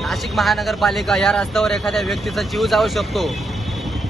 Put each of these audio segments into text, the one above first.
नाशिक महानगरपालिका या रस्त्यावर एखाद्या व्यक्तीचा जीव जाऊ शकतो.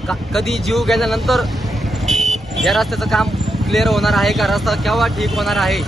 का- कधी जीव गेल्यानंतर या रस्त्याचं काम क्लिअर होणार आहे का? रस्ता केव्हा ठीक होणार आहे?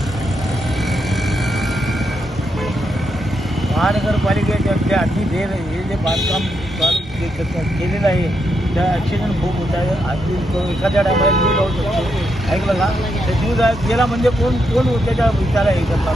महानगरपालिकेच्या त्या हे जे बांधकाम चालू के- के- केलेलं आहे त्या ॲक्सिडेंट खूप होत आहे. अगदी तो एखाद्या टायमाला जीव जाऊ शकतो. ऐकलं का ते जीव जा गेला म्हणजे कोण कोण त्याच्या विचार हे करणार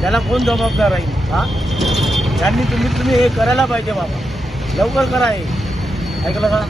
त्याला कोण जबाबदार राहील हा? त्यांनी तुम्ही तुम्ही हे करायला पाहिजे बाबा. लवकर करा हे. ऐकलं का?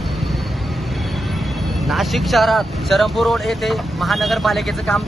नाशिक शहरात शरमपूर रोड येथे महानगरपालिकेचं काम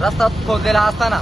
रस्ता खोदलेला असताना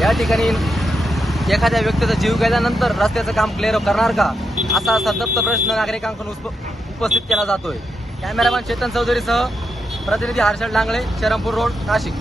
या ठिकाणी एखाद्या व्यक्तीचा जीव गेल्यानंतर रस्त्याचं काम क्लिअर करणार का? असा संतप्त प्रश्न नागरिकांकडून उप- उपस्थित केला जातोय. कॅमेरामॅन चेतन चौधरीसह प्रतिनिधी हर्षद लांगळे चरमपूर रोड नाशिक.